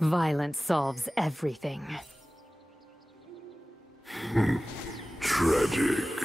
Violence solves everything. Tragic.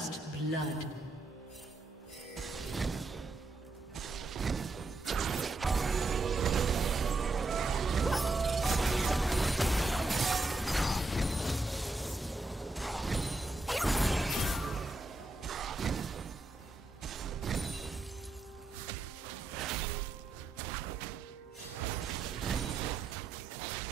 First blood.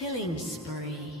Killing spree.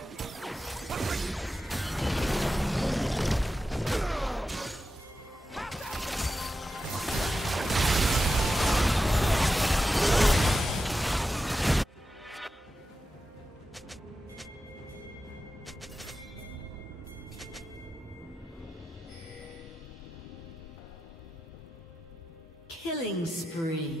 Killing spree.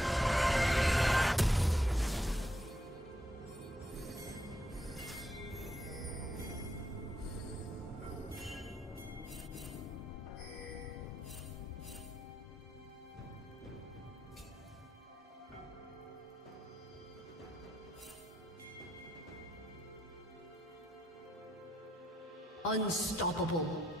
Unstoppable.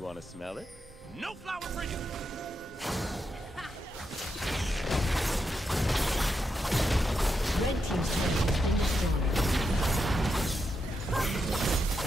You want to smell it? No flower for you! Red team's.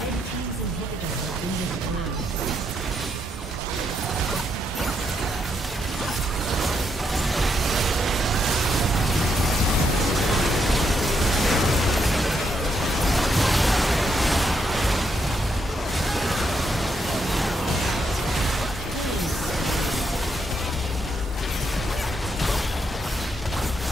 Red team's inhibitor.